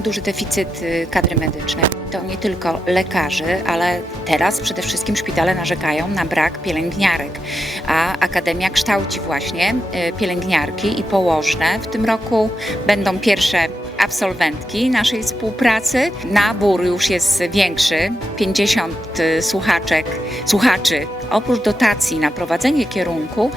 duży deficyt y, kadry medycznej. To nie tylko lekarzy, ale teraz przede wszystkim szpitale narzekają na brak pielęgniarek, a Akademia kształci właśnie y, pielęgniarki i położne. W tym roku będą pierwsze absolwentki naszej współpracy. Nabór już jest większy, 50 y, słuchaczek, słuchaczy. Oprócz dotacji na prowadzenie kierunku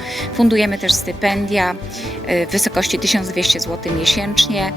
fundujemy też stypendia y, w wysokości 1200 zł miesięcznie.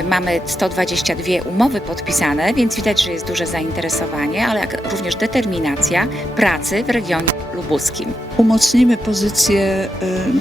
Y, Mamy 122 umowy podpisane, więc widać, że jest duże zainteresowanie, ale również determinacja pracy w regionie lubuskim. Umocnimy pozycję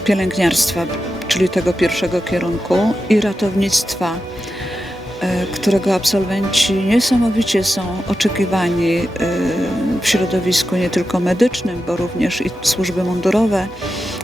pielęgniarstwa, czyli tego pierwszego kierunku i ratownictwa, którego absolwenci niesamowicie są oczekiwani y, w środowisku nie tylko medycznym, bo również i służby mundurowe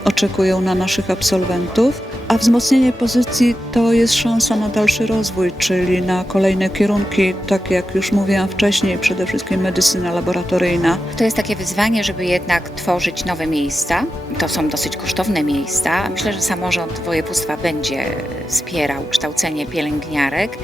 oczekują na naszych absolwentów. A wzmocnienie pozycji to jest szansa na dalszy rozwój, czyli na kolejne kierunki, tak jak już mówiłam wcześniej, przede wszystkim medycyna laboratoryjna. To jest takie wyzwanie, żeby jednak tworzyć nowe miejsca. To są dosyć kosztowne miejsca. Myślę, że samorząd województwa będzie wspierał kształcenie pielęgniarek.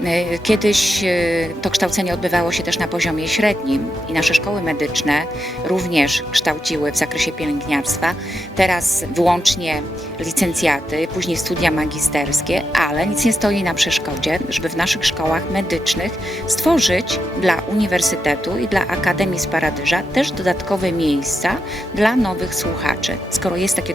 Y, Kiedyś y, to kształcenie odbywało się też na poziomie średnim i nasze szkoły medyczne również kształciły w zakresie pielęgniarstwa. Teraz wyłącznie licencjaty, później studia magisterskie, ale nic nie stoi na przeszkodzie, żeby w naszych szkołach medycznych stworzyć dla Uniwersytetu i dla Akademii z Paradyża też dodatkowe miejsca dla nowych słuchaczy, skoro jest takie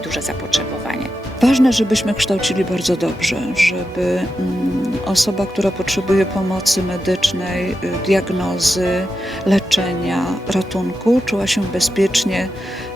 duże zapotrzebowanie. Ważne, żebyśmy kształcili bardzo dobrze, żeby mm, osoba, która potrzebuje pomocy medycznej, y, diagnozy, leczenia, ratunku, czuła się bezpiecznie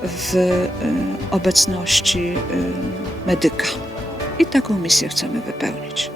w y, obecności y, medyka. I taką misję chcemy wypełnić.